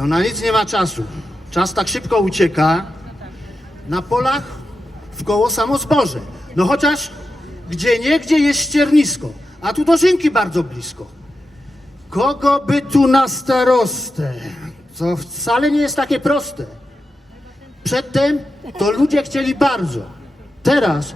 No na nic nie ma czasu. Czas tak szybko ucieka. Na polach w koło samo zboże. No chociaż gdzie nie, gdzie jest ściernisko. A tu dożynki bardzo blisko. Kogo by tu na starostę? Co wcale nie jest takie proste. Przedtem to ludzie chcieli bardzo. Teraz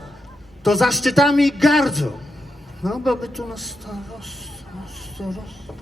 to za szczytami gardzą. No bo by tu na starostę, na starostę.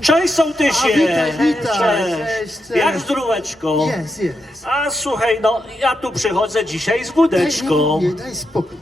Cześć sołtysie! A, witaj, witaj. Cześć. Cześć, cześć. Jak zdróweczko? Jest, jest. A słuchaj, no ja tu przychodzę dzisiaj z wódeczką. nie, nie, daj spokój.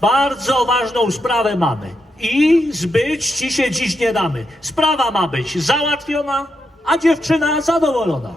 Bardzo ważną sprawę mamy. I zbyć ci się dziś nie damy. Sprawa ma być załatwiona, a dziewczyna zadowolona.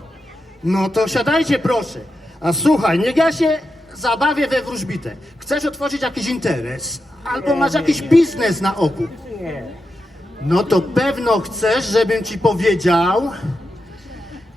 No to siadajcie proszę. A słuchaj, niech ja się zabawię we wróżbitę. Chcesz otworzyć jakiś interes? Albo masz jakiś biznes na oku? No to pewno chcesz, żebym ci powiedział,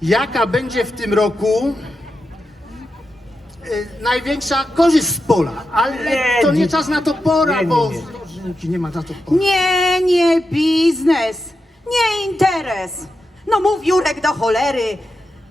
jaka będzie w tym roku y, największa korzyść z pola. Ale Nie, to nie nie. czas na to pora, Nie, nie, bo nie. Rożynki nie ma na to pora. Nie, nie biznes, nie interes. No mów Jurek do cholery.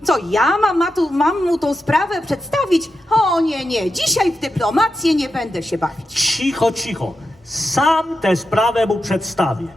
Co ja mam, ma tu, mam mu tą sprawę przedstawić? O nie, nie, dzisiaj w dyplomację nie będę się bawić. Cicho, cicho. Sam tę sprawę mu przedstawię.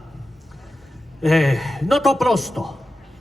Ech, no to prosto.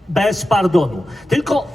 Bez pardonu. Tylko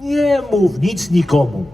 nie mów nic nikomu.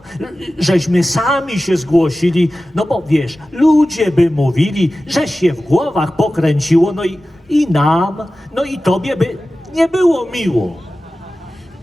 Żeśmy sami się zgłosili, no bo wiesz, ludzie by mówili, że się w głowach pokręciło, no i, i nam, no i tobie by nie było miło.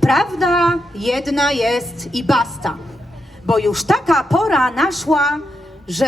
Prawda jedna jest i basta. Bo już taka pora naszła, że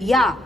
ja,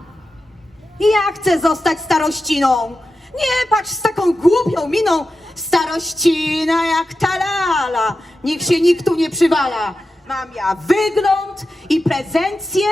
ja chcę zostać starościną. Nie patrz z taką głupią miną, starościna jak ta lala. Niech się nikt tu nie przywala. Mam ja wygląd i prezencję,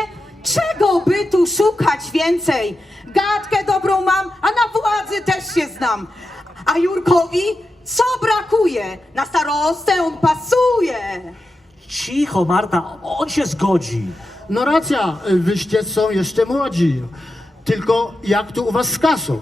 czego by tu szukać więcej? Gadkę dobrą mam, a na władzy też się znam. A Jurkowi co brakuje? Na starostę on pasuje. Cicho, Marta, on się zgodzi. No racja, wyście są jeszcze młodzi. Tylko jak tu u was z kasą?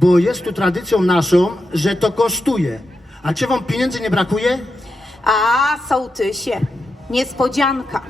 Bo jest tu tradycją naszą, że to kosztuje. A czy wam pieniędzy nie brakuje? A, sołtysie, niespodzianka.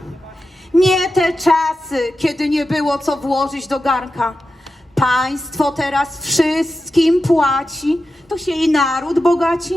Nie te czasy, kiedy nie było co włożyć do garnka. Państwo teraz wszystkim płaci, to się i naród bogaci.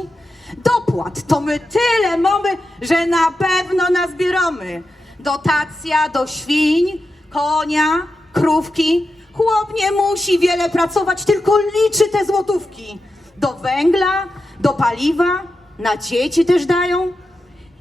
Dopłat to my tyle mamy, że na pewno nazbieramy. Dotacja do świń, konia, krówki. Chłop nie musi wiele pracować, tylko liczy te złotówki. Do węgla, do paliwa, na dzieci też dają.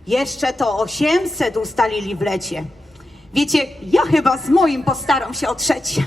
Jeszcze to 800 ustalili w lecie. Wiecie, ja chyba z moim postaram się o trzecie.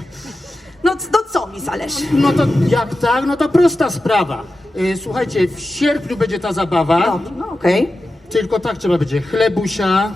No, no co mi zależy? No to jak tak, no to prosta sprawa. Y, Słuchajcie, w sierpniu będzie ta zabawa. Dobrze, no okej. Tylko tak trzeba będzie chlebosia,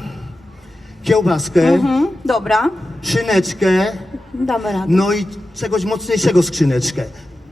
kiełbaskę, Mhm, dobra, szyneczkę, damy radę. no i czegoś mocniejszego skrzyneczkę.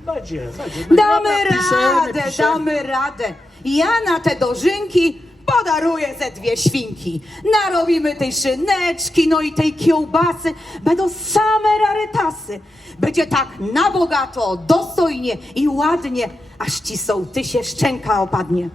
Będzie, będzie. Damy radę, piszemy. damy radę. Ja na te dożynki podaruję ze dwie świnki. Narobimy tej szyneczki, no i tej kiełbasy. Będą same rarytasy. Będzie tak na bogato, dostojnie i ładnie, aż ci sołtysie szczęka opadnie.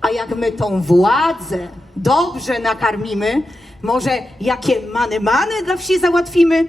A jak my tą władzę dobrze nakarmimy, może jakie many-many dla wsi załatwimy?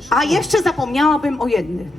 Się. A jeszcze zapomniałabym o jednym.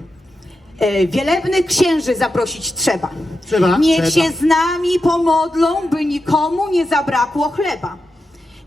E, wielebnych księży zaprosić trzeba. Trzeba, Niech trzeba. się z nami pomodlą, by nikomu nie zabrakło chleba.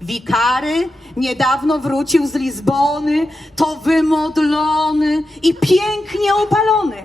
Wikary niedawno wrócił z Lizbony, to wymodlony i pięknie opalony.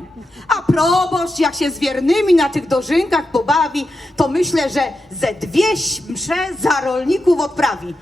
A proboszcz, jak się z wiernymi na tych dożynkach pobawi, to myślę, że ze dwie msze za rolników odprawi.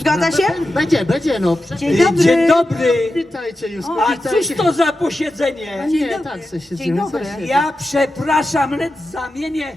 Zgadza się? Będzie, będzie, no. Dzień dobry. Dzień dobry. Witajcie już. A cóż to za posiedzenie? Nie, dobry. tak, se się Dzień dobry. Ja przepraszam, lecz zamienię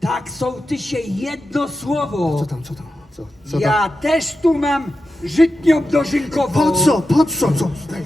tak sołtysie jedno słowo. Co tam, co tam? Co, co tam? Ja też tu mam żytnią dożynkową. Po co, po co, co? Daj,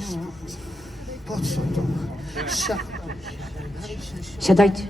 Po co to? Sia- Siadajcie.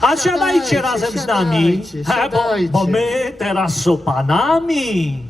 A siadajcie Siadajcie, razem z nami, siadajcie, he, bo, siadajcie. bo my teraz są panami.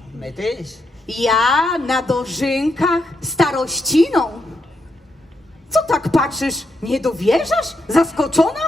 Ja na dożynkach starościną. Co tak patrzysz? Nie dowierzasz? Zaskoczona?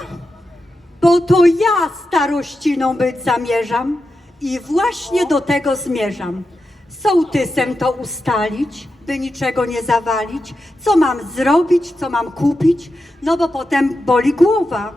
bo to ja starościną być zamierzam i właśnie do tego zmierzam. Sołtysem to ustalić, by niczego nie zawalić, co mam zrobić, co mam kupić, no bo potem boli głowa.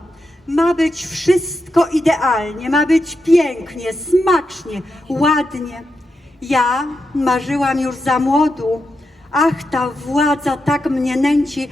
Ma być wszystko idealnie, ma być pięknie, smacznie, ładnie. Ja marzyłam już za młodu, ach ta władza tak mnie nęci,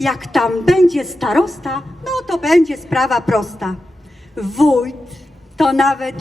jak tam będzie starosta, no to będzie sprawa prosta. Wójt to nawet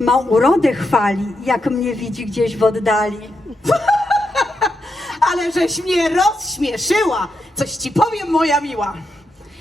ma urodę chwali, jak mnie widzi gdzieś w oddali. Ale żeś mnie rozśmieszyła. Coś ci powiem, moja miła.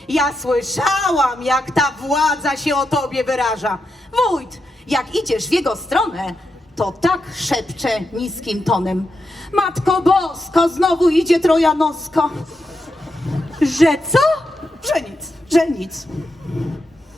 Ja słyszałam, jak ta władza się o tobie wyraża. Wójt, jak idziesz w jego stronę, to tak szepcze niskim tonem. Matko Bosko, znowu idzie Trojanosko. Że co? Że nic, że nic.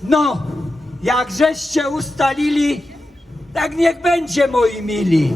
No, jak żeście ustalili, tak niech będzie, moi mili.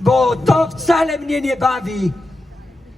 Bo to wcale mnie nie bawi.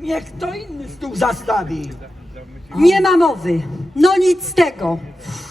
Niech kto inny stół zastawi. Nie ma mowy. No nic z tego.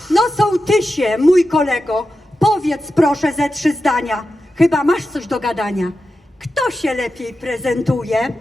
No sołtysie, mój kolego, powiedz proszę ze trzy zdania. Chyba masz coś do gadania. Kto się lepiej prezentuje?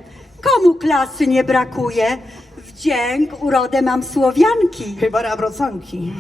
Komu klasy nie brakuje? Wdzięk, urodę mam Słowianki. Chyba rabrocanki.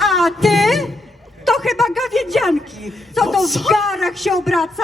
A ty? To chyba gawiedzianki. Co to w garach się obraca?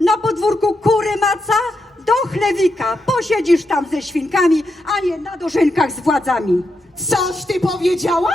Na podwórku kury maca? Do chlewika. Posiedzisz tam ze świnkami, a nie na dożynkach z władzami. Coś ty powiedziała?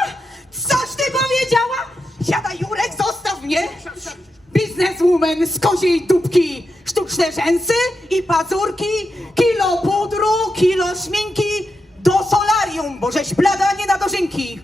Coś ty powiedziała? Siadaj! Bizneswoman z koziej dupki, sztuczne rzęsy i pazurki, kilo pudru, kilo szminki, do solarium, bo żeś blada, nie na dożynki.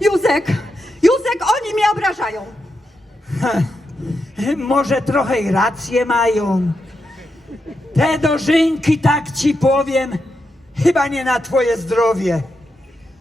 Józek, Józek, oni mnie obrażają. Może trochę i rację mają. Te dożynki, tak ci powiem, chyba nie na twoje zdrowie.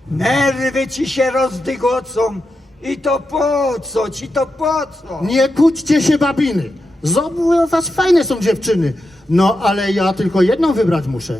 Nerwy ci się rozdygocą. I to po co ci, to po co? Nie kłóćcie się, babiny. Z obu was fajne są dziewczyny. No, ale ja tylko jedną wybrać muszę.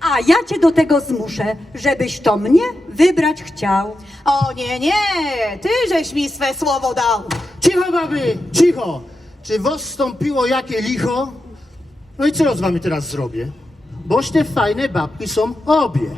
A ja cię do tego zmuszę, żebyś to mnie wybrać chciał. O nie, nie, ty żeś mi swe słowo dał. Cicho, baby, cicho! Czy was stąpiło jakie licho? No i co ja z wami teraz zrobię? Boś te fajne babki są obie.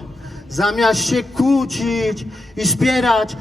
Zamiast się kłócić i spierać,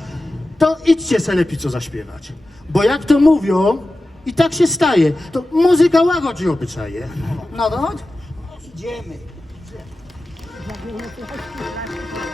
to idźcie se lepiej co zaśpiewać. Bo jak to mówią, i tak się staje, to muzyka łagodzi obyczaje. No to chodź. Idziemy.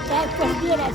Tak, pozbierać.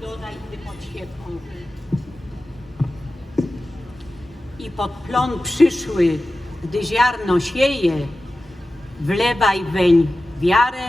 Dodaj, gdy pod świecą. I pod plon przyszły, gdy ziarno sieje, wlewaj weń wiarę,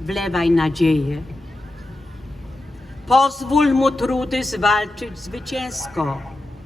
wlewaj nadzieję. Pozwól mu trudy zwalczyć zwycięsko.